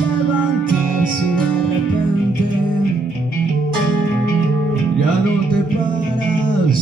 levantarse de repente. Ya no te paras.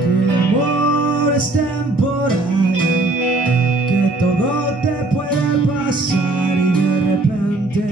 Que el amor es temporal que todo te puede pasar y de repente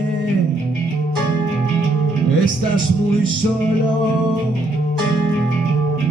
estás muy solo.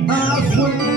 Afuera.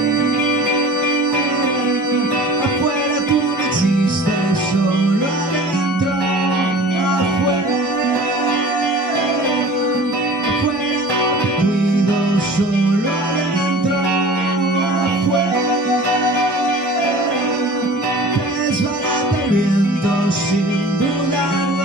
corriendo sin dudarlo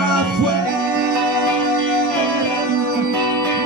afuera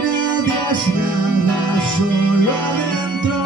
nadie es nada solo adentro.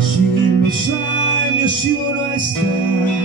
Si en los años si uno está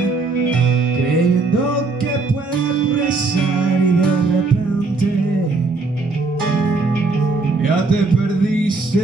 me perdiste.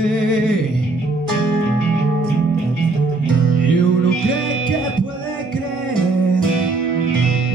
Y uno cree que puede creer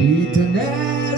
y tener.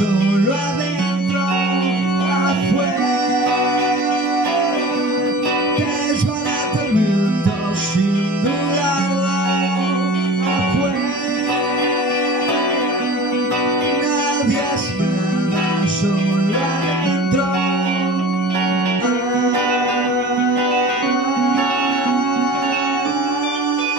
So rather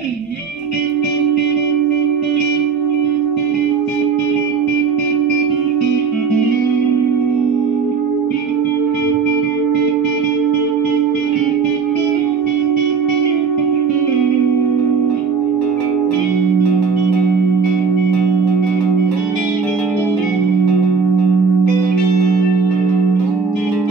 Música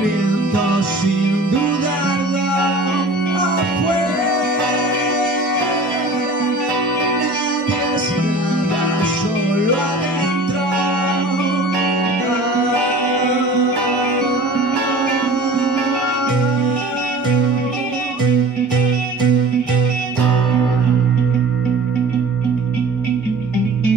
Spirit of.